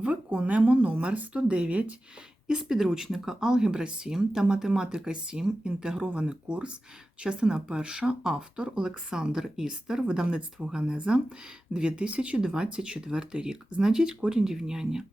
Виконуємо номер 109 із підручника Алгебра 7 та Математика 7. Інтегрований курс. Частина перша. Автор Олександр Істер. Видавництво Генеза 2024 рік. Знайдіть корінь рівняння.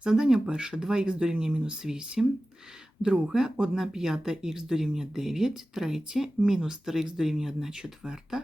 Завдання перше. 2х дорівнює мінус 8. Друге, 1 п'ята х дорівнює 9. Третє, мінус 3х дорівнює 1 четверта.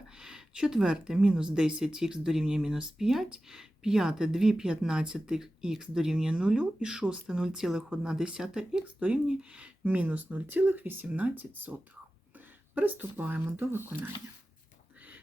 Четверте, мінус 10х дорівнює мінус 5. П'яте 2 п'ятнадцятих х дорівнює 0 і шосте 0,1х дорівнює мінус 0,18. Приступаємо до виконання.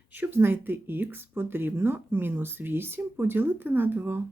Щоб знайти х, потрібно мінус 8 поділити на 2.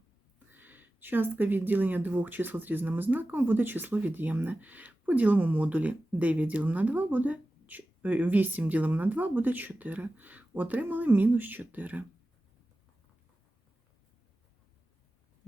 Частка відділення двох чисел з різними знаками буде число від'ємне. Поділимо модулі 9 ділимо на 2 буде 8 ділимо на 2 буде 4. Отримали мінус 4.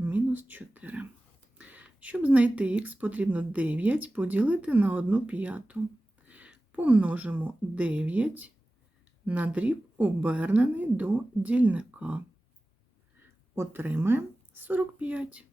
Мінус 4. Щоб знайти х, потрібно 9 поділити на 1 п'яту. Помножимо 9 на дріб обернений до дільника. Отримаємо 45.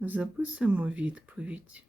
Записуємо відповідь.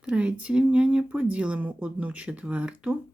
Третє рівняння поділимо 1 четверту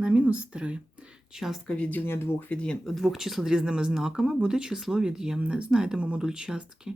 на мінус 3. Частка відділення двох, від'єм... двох чисел з різними знаками буде число від'ємне. Знайдемо модуль частки.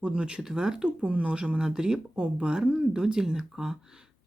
1 четверту помножимо на дріб обернений до дільника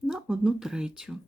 на 1 третю.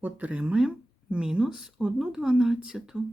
Отримаємо мінус 1 дванадцяту.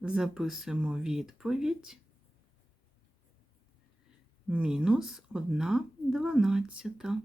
Записуємо відповідь. Мінус 1 дванадцята.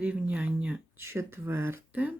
Рівняння четверте.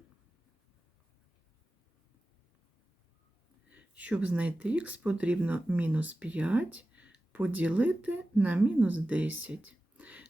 Щоб знайти х, потрібно мінус 5 поділити на мінус 10.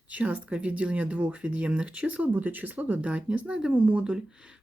Частка відділення двох від'ємних чисел буде число додатнє. Знайдемо модуль.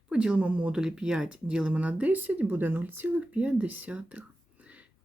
Поділимо модулі 5, ділимо на 10, буде 0,5.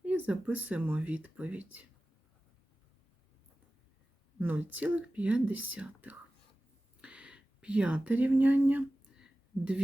І записуємо відповідь. 0,5. П'яте рівняння 2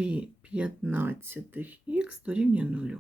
п'ятнадцятих х дорівнює 0.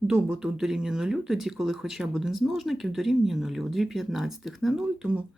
Добуток дорівнює 0, тоді, коли хоча б один з множників дорівнює 0. 2 п'ятнадцятих на 0, тому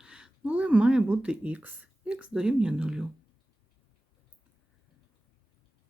0 має бути х. х дорівнює 0.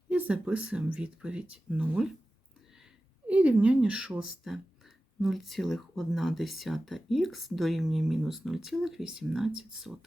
І записуємо відповідь 0. І рівняння шосте. 0,1х дорівнює мінус 0,18.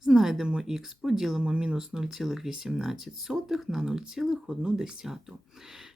Знайдемо х, поділимо мінус 0,18 на 0,1.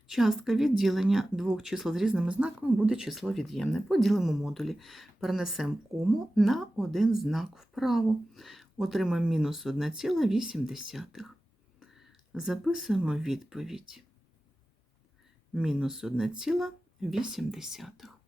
Частка відділення двох чисел з різними знаками буде число від'ємне. Поділимо модулі. Перенесемо кому на один знак вправо. Отримаємо мінус 1,8. Записуємо відповідь. Мінус 1,8.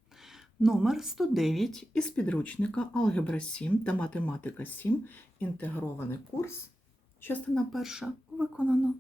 Номер 109 із підручника Алгебра 7 та Математика 7. Інтегрований курс. Частина перша виконано.